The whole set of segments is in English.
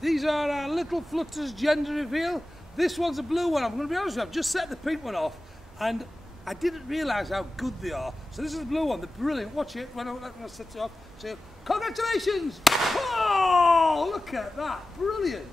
These are our little flutters gender reveal. This one's a blue one. I'm going to be honest with you, I've just set the pink one off and I didn't realise how good they are. So this is the blue one, they're brilliant. Watch it when I, when I set it off. So, congratulations! Oh, look at that, brilliant.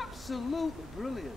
Absolutely brilliant.